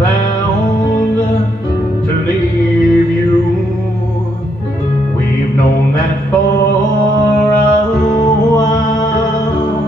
bound to leave you. We've known that for a while.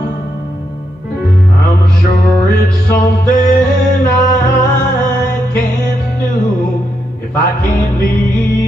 I'm sure it's something I can't do if I can't leave.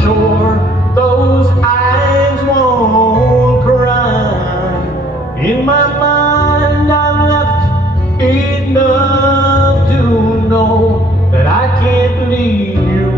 Sure those eyes won't cry. In my mind, I'm left enough to know that I can't leave you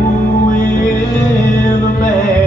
with a bad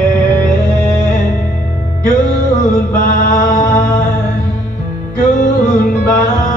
goodbye, goodbye.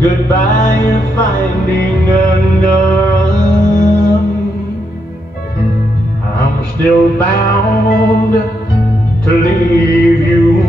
Goodbye, you're finding undone. I'm still bound to leave you.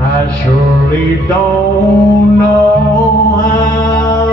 I surely don't know how.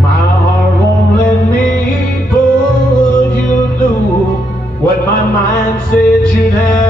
My heart won't let me push you do what my mind said should happen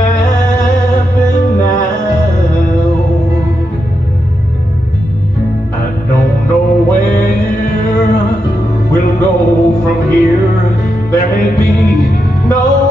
There may be no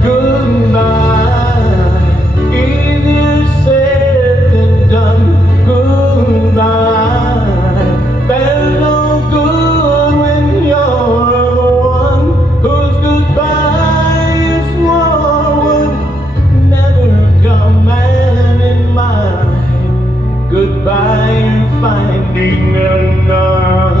finding none.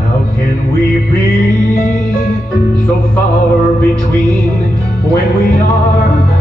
How can we be so far between when we are